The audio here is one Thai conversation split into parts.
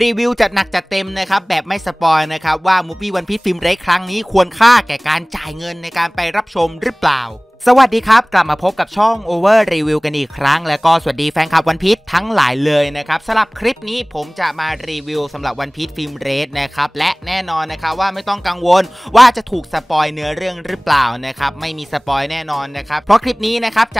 รีวิวจัดหนักจัดเต็มนะครับแบบไม่สปอยนะครับว่า movie One Piece Film Red ครั้งนี้ควรค่าแก่การจ่ายเงินในการไปรับชมหรือเปล่า สวัสดีครับ กลับมาพบกับช่อง Over Review กันอีกครั้ง แล้วก็สวัสดีแฟนคลับ One Piece ทั้งหลายเลยนะครับสำหรับคลิปนี้ผมจะมารีวิวสำหรับ One Piece Film Red นะครับและแน่นอนนะครับว่าไม่ต้องกังวลว่าจะถูกสปอยเนื้อเรื่องหรือเปล่านะครับไม่มีสปอยแน่นอนนะครับเพราะคลิปนี้นะครับจ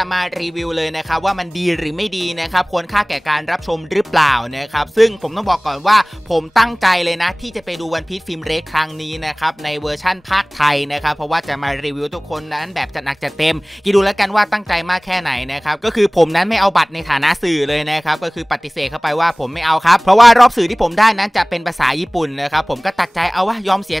ะมารีวิวเลยนะครับว่ามันดีหรือไม่ดีนะครับควรค่าแก่การรับชมหรือเปล่านะครับซึ่งผมต้องบอกก่อนว่าผมตั้งใจเลยนะ ที่จะไปดู One Piece Film Red ครั้งนี้นะครับในเวอร์ชั่นพากย์ไทยนะครับเพราะว่าจะมารีวิวทุกคนนั้นแบบจัดหนักจัดเต็มคิดดูแล้วกันว่าตั้งใจมากแค่ไหนนะครับก็คือผมนั้นไม่เอาบัตรในฐานะสื่อเลยนะครับก็คือปฏิเสธเข้าไปว่าผมไม่เอาครับเพราะว่ารอบสื่อที่ผมได้นั้นจะเป็นภาษาญี่ปุ่นนะครับผมก็ตัดใจเอาว่ายอมเสีย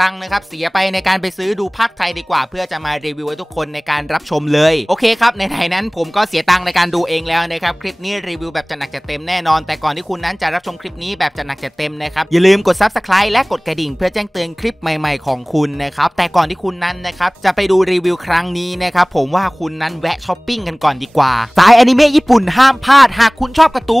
ตังค์นะครับเสียไปในการไปซื้อดูพากย์ไทยดีกว่า เพื่อจะมารีวิวให้ทุกคนในการรับชมเลยโอเคครับในไทยนั้นผมก็เสียตังค์ในการดูเองแล้วนะครับคลิปนี้รีวิวแบบจัดหนักจัดเต็มแน่นอน แต่ก่อนที่คุณนั้นจะรับชมคลิปนี้แบบจัดหนักจัดเต็มนะครับอย่าลืมกด subscribe และกดกระดิ่งเพื่อแจ้งเตือนคลิปใหม่ ๆของคุณนะครับแต่ก่อนที่คุณนั้นนะครับจะไปดูรีวิวครั้งนี้นะครับผมว่าคุณนั้นแวะช้อปปิ้งกันก่อนดีกว่า สายอนิเมะญี่ปุ่นห้ามพลาด หากคุณชอบการ์ตู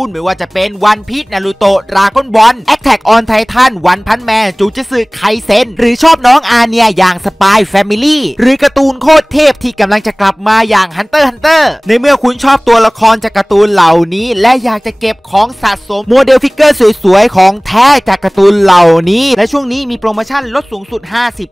น ไม่ว่าจะเป็น One Piece Naruto Dragon Ball Attack on Titan One Punch Man Jujutsu Kaisen หรือชอบน้องอาเนียอย่าง Spy Family หรือการ์ตูนโคตรเทพที่กำลังจะกลับมาอย่าง Hunter Hunter ในเมื่อคุณชอบตัวละครจากการ์ตูนเหล่านี้ และอยากจะเก็บของสะสมโมเดลฟิกเกอร์สวยๆของแท้จากการ์ตูนเหล่านี้ และช่วงนี้มีโปรโมชั่นลดสูงสุด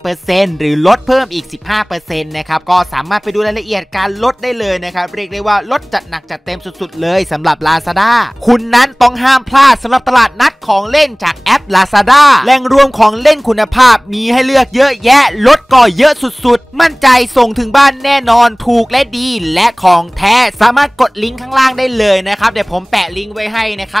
50%หรือลดเพิ่มอีก 15%นะครับก็สามารถไปดูรายละเอียดเการลดได้เลยนะครับ เรียกได้ว่าลดจัดหนักจัดเต็มสุดๆ เลยสำหรับ Lazada คุณนั้นต้องห้ามพลาดสำหรับตลาดนัดของเล่นจากแอป Lazada แหล่งรวมของเล่นคุณภาพมีให้เลือกเยอะแยะ ลดก็เยอะสุดๆ มั่นใจส่งถึงบ้านแน่นอนถูกและดีและของแท้สามารถกดลิงก์ข้างล่างได้เลยนะครับเดี๋ยวผมแปะลิงก์ไว้ให้นะครั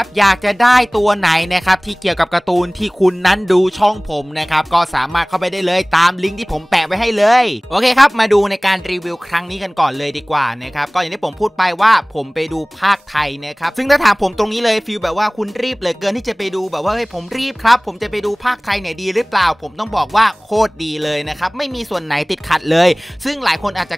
บอยากจะได้ตัวไหนนะครับที่เกี่ยวกับการ์ตูนที่คุณนั้นดูช่องผมนะครับก็สามารถเข้าไปได้เลยตามลิงก์ที่ผมแปะไว้ให้เลยโอเคครับมาดูในการรีวิวครั้งนี้กันก่อนเลยดีกว่านะครับก็อย่างที่ผมพูดไปว่าผมไปดูภาคไทยนะครับซึ่งถ้าถามผมตรงนี้เลยฟิลแบบว่าคุณรีบเลยเกินที่จะไปดูแบบว่าเฮ้ยผมรีบครับผมจะไปดูพากย์ไทยเนี่ยดีหรือเปล่า ผมต้องบอกว่าโคตรดีเลยนะครับไม่มีส่วนไหนติดขัดเลย ซึ่งหลายคนอาจจะ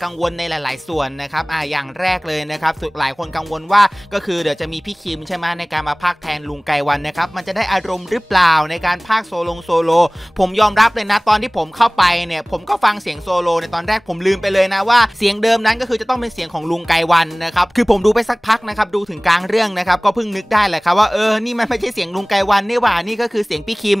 กังวลในหลาย ๆ ส่วนนะครับอ่าอย่างแรกเลยนะครับสุดหลายคนกังวลว่าก็คือเดี๋ยวจะมีพี่คิมใช่ไหมในการมาพากย์แทนลุงไกวันนะครับมันจะได้อารมณ์หรือเปล่าในการพากย์โซโลโซโล ผมยอมรับเลยนะตอนที่ผมเข้าไปเนี่ยผมก็ฟังเสียงโซโลในตอนแรกผมลืมไปเลยนะว่าเสียงเดิมนั้นก็คือจะต้องเป็นเสียงของลุงไกวันนะครับคือผมดูไปสักพักนะครับดูถึงกลางเรื่องนะครับก็เพิ่งนึกได้แหละครับว่าเออนี่มันไม่ใช่เสียงลุงไกวันนี่หว่านี่ก็คือเสียงพี่คิม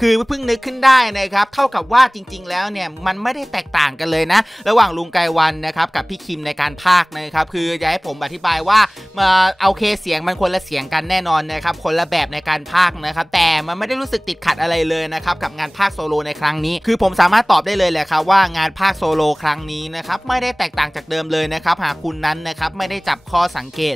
คือเพิ่งนึกขึ้นได้นะครับเท่ากับว่าจริง ๆ แล้วเนี่ยมันไม่ได้แตกต่างกันเลยนะ ระหว่างลุงไกวันนะครับกับพี่คิมในการพากย์นะครับคืออยากให้ผมอธิบายว่ามาเอาเคเสียงมันคนละเสียงกันแน่นอนนะครับคนละแบบในการพากย์นะครับแต่ มันไม่ได้รู้สึกติดขัดอะไรเลยนะครับกับงานพากย์โซโลในครั้งนี้ คือผมสามารถตอบได้เลยแหละครับว่างานพากย์โซโลครั้งนี้นะครับไม่ได้แตกต่างจากเดิมเลยนะครับหากคุณนั้นนะครับไม่ได้จับข้อสังเกต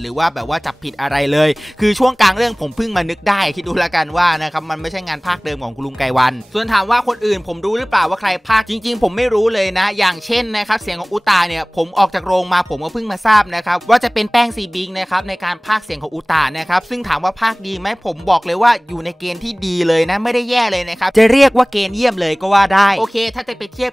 หรือว่าแบบว่าจับผิดอะไรเลย คือช่วงกลางเรื่องผมเพิ่งมานึกได้คิดดูละกันว่านะครับมันไม่ใช่งานภาคเดิมของคุณลุงไกวัน ส่วนถามว่าคนอื่นผมรู้หรือเปล่าว่าใครภาคจริง ๆ ผมไม่รู้เลยนะ อย่างเช่นนะครับเสียงของอุตาเนี่ยผมออกจากโรงมาผมก็เพิ่งมาทราบนะครับว่าจะเป็นแป้งซีบิงนะครับในการภาคเสียงของอุตานะครับซึ่งถามว่าภาคดีไหมผมบอกเลยว่าอยู่ในเกณฑ์ทดีเลยนะไม่ได้แย่เลยนะครับจะเรียกว่าเกณฑ์เยี่ยมเลยก็ว่าได้โอเค ถ้าจะไปเทียบ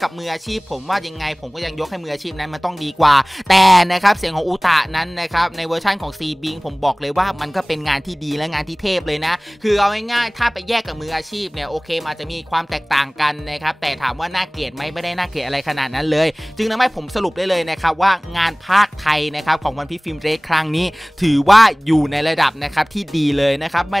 กับมืออาชีพ ผมว่ายังไงผมก็ยังยกให้มืออาชีพนั้นมันต้องดีกว่า แต่นะครับเสียงของอุตานั้นนะครับในเวอร์ชันของซีบิงผมบอกเลยว่ามันก็เป็นงานที่ดีและงานที่เทพเลยนะ คือเอาง่ายๆถ้าไปแยกกับมืออาชีพเนี่ยโอเคอาจจะมีความแตกต่างกันนะครับแต่ถามว่าน่าเกลียดไหมไม่ได้น่าเกลียดอะไรขนาดนั้นเลย จึงทำให้ผมสรุปได้เลยนะครับว่างานภาคไทยนะครับของวันพิฟิล์มเรคครั้งนี้ ถือว่าอยู่ในระดับนะครับที่ดีเลยนะครับไม่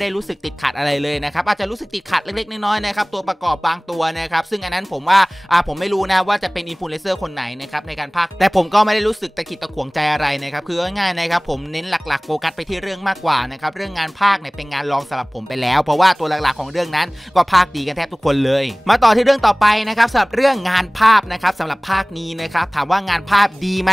ได้รู้สึกติดขัดอะไรเลยนะครับอาจจะรู้สึกติดขัดเล็กๆน้อยๆนะครับตัวประกอบบางตัวนะครับซึ่งอันนั้นผมว่าอ่าผมไม่รู้นะว่าจะเป็นอินฟลูเอนเซอร์คนไหนนะครับในการพากย์แต่ผมก็ไม่ได้รู้สึกตะขิดตะขวงใจอะไรนะครับคือง่ายๆนะครับผมเน้นหลักๆโฟกัสไปที่เรื่องมากกว่านะครับเรื่องงานพากย์เนี่ยเป็นงานรองสำหรับผมไปแล้ว เพราะว่าตัวหลักๆของเรื่องนั้นก็พากย์ดีกันแทบทุกคนเลย มาต่อที่เรื่องต่อไปนะครับสำหรับเรื่องงานภาพนะครับสำหรับภาคนี้นะครับถามว่างานภาพดีไหม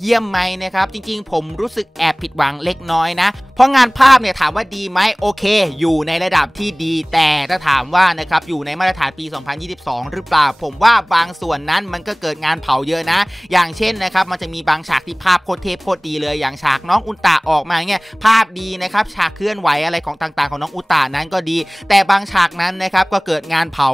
เยี่ยมไหมนะครับจริงๆ ผมรู้สึกแอบผิดหวังเล็กน้อยนะเพราะงานภาพเนี่ยถามว่าดีไหมโอเค อยู่ในระดับที่ดีแต่ถ้าถามว่านะครับอยู่ในมาตรฐานปี 2022 หรือเปล่า ผมว่าบางส่วนนั้นมันก็เกิดงานเผาเยอะนะ อย่างเช่นนะครับมันจะมีบางฉากที่ภาพโคตรเทพโคตรดีเลย อย่างฉากน้องอุตตะออกมาเงี้ยภาพดีนะครับฉากเคลื่อนไหวอะไรของต่างๆ ของน้องอุตตะนั้นก็ดี แต่บางฉากนั้นนะครับก็เกิดงานเผา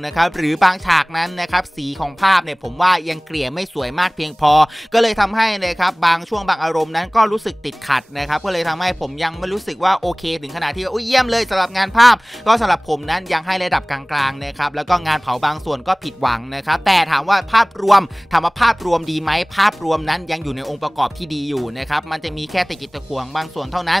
นะครับหรือบางฉากนั้นนะครับสีของภาพเนี่ยผมว่ายังเกลี่ยไม่สวยมากเพียงพอ ก็เลยทำให้นะครับบางช่วงบางอารมณ์นั้นก็รู้สึกติดขัดนะครับก็เลยทำให้ผมยังไม่รู้สึกว่าโอเค ถึงขนาดที่ว่าอุ้ยเยี่ยมเลยสำหรับงานภาพ ก็สำหรับผมนั้นยังให้ระดับกลางๆนะครับแล้วก็งานเผาบางส่วนก็ผิดหวังนะครับแต่ถามว่าภาพรวมถามว่าภาพรวมดีไหมภาพรวมนั้นยังอยู่ในองค์ประกอบที่ดีอยู่นะครับมันจะมีแค่ตะขิดตะขวงบางส่วนเท่านั้น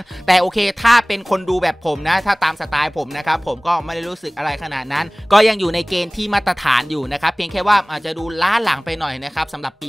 แต่โอเค ถ้าเป็นคนดูแบบผมนะ ถ้าตามสไตล์ผมนะครับผมก็ไม่ได้รู้สึกอะไรขนาดนั้น ก็ยังอยู่ในเกณฑ์ที่มาตรฐานอยู่นะครับเพียงแค่ว่าอาจจะดูล้าหลังไปหน่อยนะครับสำหรับปี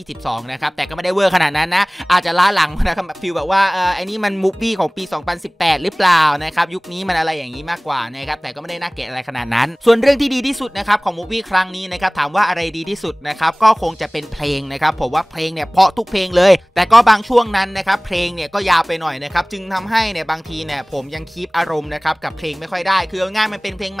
2022 นะครับแต่ก็ไม่ได้เวอร์ขนาดนั้นนะอาจจะล้าหลังนะครับ feel แบบว่าเออไอ้นี่มัน movie ของปี 2018 หรือเปล่านะครับยุคนี้มันอะไรอย่างนี้มากกว่านะครับแต่ก็ไม่ได้น่าเกลียดอะไรขนาดนั้น ส่วนเรื่องที่ดีที่สุดนะครับของมูฟวี่ครั้งนี้นะครับถามว่าอะไรดีที่สุดนะครับก็คงจะเป็นเพลงนะครับผมว่าเพลงเนี่ยเพาะทุกเพลงเลย แต่ก็บางช่วงนั้นนะครับเพลงเนี่ยก็ยาวไปหน่อยนะครับจึงทำให้เนี่ยบางทีเนี่ยผมยังคีปอารมณ์นะครับกับเพลงไม่ค่อยได้ คือง่ายมันเป็นเพลงให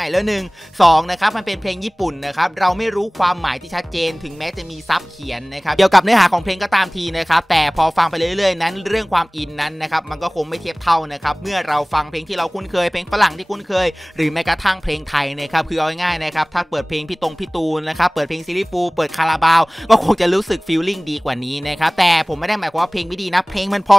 ม่แล้วหนึ่งสองนะครับมันเป็นเพลงญี่ปุ่นนะครับเราไม่รู้ความหมายที่ชัดเจน ถึงแม้จะมีซับเขียนนะครับเกี่ยวกับเนื้อหาของเพลงก็ตามทีนะครับแต่พอฟังไปเรื่อยๆ นั้น เรื่องความอินนั้นนะครับมันก็คงไม่เทียบเท่านะครับเมื่อเราฟังเพลงที่เราคุ้นเคยเพลงฝรั่งที่คุ้นเคย หรือแม้กระทั่งเพลงไทยนะครับคือเอาง่ายๆนะครับถ้าเปิดเพลงพี่ตรงพี่ตูนนะครับเปิดเพลง Silly Fools เปิดคาราบาวก็คงจะรู้สึก feeling ดีกว่านี้นะครับแต่ผมไม่ได้หมายความว่าเพลงไม่ดีนะเพลงมันเพราะ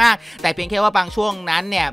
มากๆ แต่เพียงแค่ว่าบางช่วงนั้นเนี่ย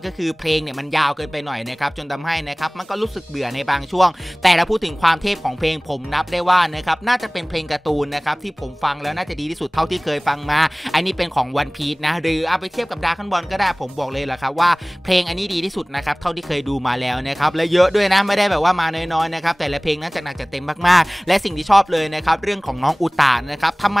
ก็คือเพลงเนี่ยมันยาวเกินไปหน่อยนะครับจนทำให้นะครับมันก็รู้สึกเบื่อในบางช่วง แต่เราพูดถึงความเทพของเพลงผมนับได้ว่านะครับน่าจะเป็นเพลงการ์ตูนนะครับที่ผมฟังแล้วน่าจะดีที่สุดเท่าที่เคยฟังมา อันนี้เป็นของวันพีชนะหรือเอาไปเทียบกับดราก้อนบอลก็ได้ผมบอกเลยแหละครับว่าเพลงอันนี้ดีที่สุดนะครับเท่าที่เคยดูมาแล้วนะครับและเยอะด้วยนะไม่ได้แบบว่ามาน้อยๆนะครับแต่ละเพลงนั้นจะหนักจะเต็มมากๆ และสิ่งที่ชอบเลยนะครับเรื่องของน้องอุตานะครับทำมา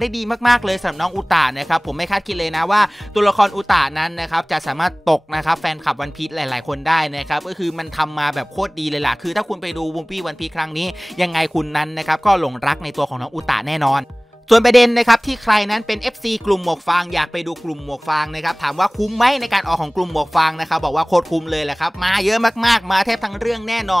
ได้ดีมากๆเลยสำหรับน้องอุตานะครับผมไม่คาดคิดเลยนะว่าตัวละครอุตานั้นนะครับจะสามารถตกนะครับแฟนคลับวันพีชหลาย ๆ คนได้นะครับก็คือมันทำมาแบบโคตรดีเลยล่ะคือ ถ้าคุณไปดูวงปี้วันพีชครั้งนี้ ยังไงคุณนั้นนะครับก็หลงรักในตัวของน้องอุตาแน่นอน ส่วนประเด็นนะครับที่ใครนั้นเป็น FC กลุ่มหมวกฟางอยากไปดูกลุ่มหมวกฟางนะครับถามว่าคุ้มไหมในการออกของกลุ่มหมวกฟางนะครับบอกว่าโคตรคุ้มเลยแหละครับมาเยอะมากๆมาแทบทั้งเรื่องแน่นอ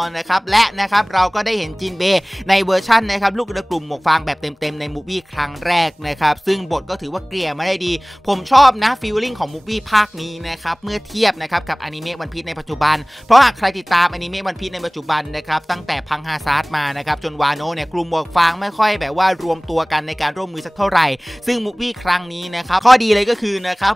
นนะครับและนะครับเราก็ได้เห็นจินเบในเวอร์ชั่นนะครับลูกเรือกลุ่มหมวกฟางแบบเต็มๆใน movie ครั้งแรกนะครับซึ่งบทก็ถือว่าเกลี่ยมาได้ดี ผมชอบนะ feeling ของ movie ภาคนี้นะครับเมื่อเทียบนะครับกับอนิเมะวันพีชในปัจจุบัน เพราะหากใครติดตามอนิเมะวันพีชในปัจจุบันนะครับตั้งแต่พังค์ฮาซาร์ดมานะครับจนวาโนเนี่ยกลุ่มหมวกฟางไม่ค่อยแบบว่ารวมตัวกันในการร่วมมือสักเท่าไหร่ ซึ่ง movie ครั้งนี้นะครับข้อดีเลยก็คือนะครับ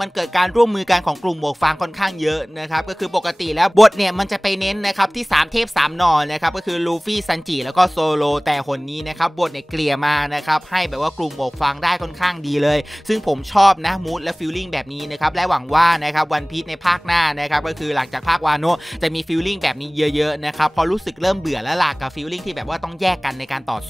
มันเกิดการร่วมมือกันของกลุ่มหมวกฟางค่อนข้างเยอะนะครับก็คือปกติแล้วบทเนี่ยมันจะไปเน้นนะครับที่ 3 เทพ3นอนนะครับก็คือลูฟี่ซันจิแล้วก็โซโรแต่คนนี้นะครับบทเนี่ยเกลี่ยมานะครับให้แบบว่ากลุ่มหมวกฟางได้ค่อนข้างดีเลย ซึ่งผมชอบนะ mood และ feeling แบบนี้นะครับและหวังว่านะครับวันพีชในภาคหน้านะครับก็คือหลังจากภาควาโนจะมี feeling แบบนี้เยอะๆนะครับพอรู้สึกเริ่มเบื่อแล้วล่ะกับ feeling ที่แบบว่าต้องแยกกันในการต่อ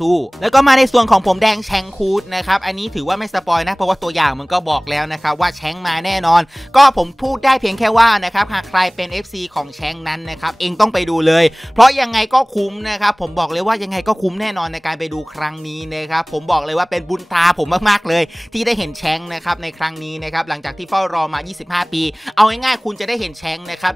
สู้ แล้วก็มาในส่วนของผมแดงแชงคูสนะครับ อันนี้ถือว่าไม่ spoil นะ เพราะว่าตัวอย่างมันก็บอกแล้วนะครับว่าแชงมาแน่นอน ก็ผมพูดได้เพียงแค่ว่านะครับหากใครเป็น FC ของแชงนั้นนะครับเองต้องไปดูเลย เพราะยังไงก็คุ้มนะครับผมบอกเลยว่ายังไงก็คุ้มแน่นอนในการไปดูครั้งนี้นะครับผมบอกเลยว่าเป็นบุญตาผมมากๆเลย ที่ได้เห็นแชงนะครับในครั้งนี้นะครับหลังจากที่เฝ้ารอมา 25 ปี เอาง่ายๆคุณจะได้เห็นแชงนะครับ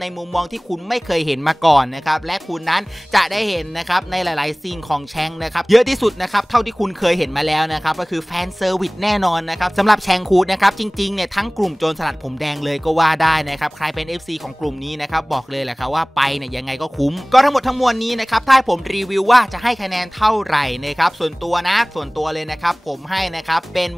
ในมุมมองที่คุณไม่เคยเห็นมาก่อนนะครับและคุณนั้นจะได้เห็นนะครับในหลาย ๆ scene ของแชงนะครับเยอะที่สุดนะครับเท่าที่คุณเคยเห็นมาแล้วนะครับก็คือ fan service แน่นอนนะครับสำหรับแชงคูสนะครับจริงๆเนี่ยทั้งกลุ่มโจรสลัดผมแดงเลยก็ว่าได้นะครับใครเป็น FC ของกลุ่มนี้นะครับบอกเลยแหละครับว่าไปเนี่ยยังไงก็คุ้ม ก็ทั้งหมดทั้งมวลนี้นะครับถ้าผมรีวิวว่าจะให้คะแนนเท่าไหร่นะครับส่วนตัวนะส่วนตัวเลยนะครับผมให้นะครับเป็น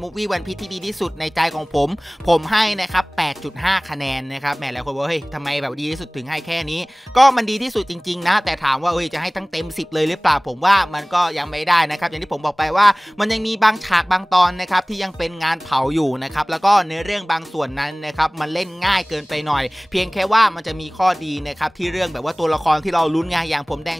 movie วันพีชที่ดีที่สุดในใจของผม ผมให้นะครับ 8.5 คะแนนนะครับแหมหลายคนบอกเฮ้ยทำไมแบบดีที่สุดถึงให้แค่นี้ ก็มันดีที่สุดจริง ๆ นะ แต่ถามว่าเฮ้ยจะให้ทั้งเต็ม 10 เลยหรือเปล่าผมว่ามันก็ยังไม่ได้นะครับอย่างที่ผมบอกไปว่ามันยังมีบางฉากบางตอนนะครับที่ยังเป็นงานเผาอยู่นะครับแล้วก็เนื้อเรื่องบางส่วนนั้นนะครับมันเล่นง่ายเกินไปหน่อย เพียงแค่ว่ามันจะมีข้อดีนะครับที่เรื่องแบบว่าตัวละครที่เราลุ้นไงอย่างผมแดง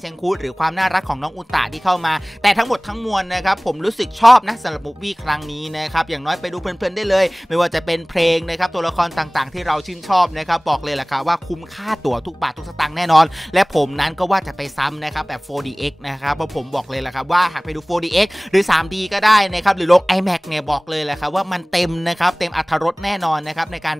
เชงคูดหรือความน่ารักของน้องอุตาที่เข้ามา แต่ทั้งหมดทั้งมวลนะครับผมรู้สึกชอบนะสำหรับมูฟวี่ครั้งนี้นะครับอย่างน้อยไปดูเพลินๆได้เลย ไม่ว่าจะเป็นเพลงนะครับตัวละครต่างๆ ที่เราชื่นชอบนะครับบอกเลยแหละครับว่าคุ้มค่าตั๋วทุกบาททุกสตางค์แน่นอน และผมนั้นก็ว่าจะไปซ้ำนะครับแบบ 4DX นะครับเพราะผมบอกเลยแหละครับว่าหากไปดู 4DX หรือ 3D ก็ได้นะครับหรือลง IMAX เนี่ยบอกเลยแหละครับว่ามันเต็มนะครับเต็มอรรถรสแน่นอนนะครับในการ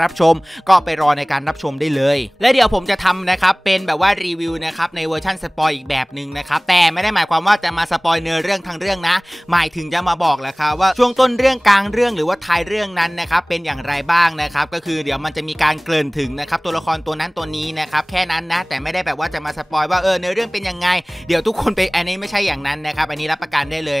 รับชมก็ไปรอในการรับชมได้เลย และเดี๋ยวผมจะทำนะครับเป็นแบบว่ารีวิวนะครับในเวอร์ชัน spoil อีกแบบหนึ่งนะครับแต่ไม่ได้หมายความว่าจะมา spoil เนื้อเรื่องทั้งเรื่องนะ หมายถึงจะมาบอกแหละครับว่าช่วงต้นเรื่องกลางเรื่องหรือว่าท้ายเรื่องนั้นนะครับเป็นอย่างไรบ้างนะครับก็คือเดี๋ยวมันจะมีการเกริ่นถึงนะครับตัวละครตัวนั้นตัวนี้นะครับแค่นั้นนะแต่ไม่ได้แบบว่าจะมา spoil ว่าเออเนื้อเรื่องเป็นยังไง เดี๋ยวทุกคนไปอันนี้ไม่ใช่อย่างนั้นนะครับอันนี้รับประกันได้เลย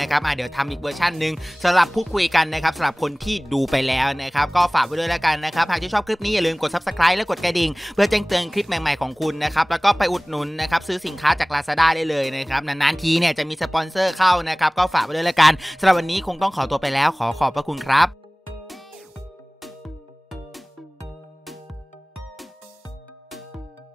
นะครับอะเดี๋ยวทำอีกเวอร์ชันหนึ่งสำหรับพูดคุยกันนะครับสำหรับคนที่ดูไปแล้วนะครับ ก็ฝากไว้ด้วยแล้วกันนะครับ หากที่ชอบคลิปนี้อย่าลืมกด subscribe และกดกระดิ่ง เพื่อแจ้งเตือนคลิปใหม่ๆของคุณนะครับ แล้วก็ไปอุดหนุนนะครับซื้อสินค้าจาก Lazada ได้เลยนะครับ นานๆทีเนี่ยจะมีสปอนเซอร์เข้านะครับ ก็ฝากไว้ด้วยแล้วกันสำหรับวันนี้คงต้องขอตัวไปแล้ว ขอขอบพระคุณครับ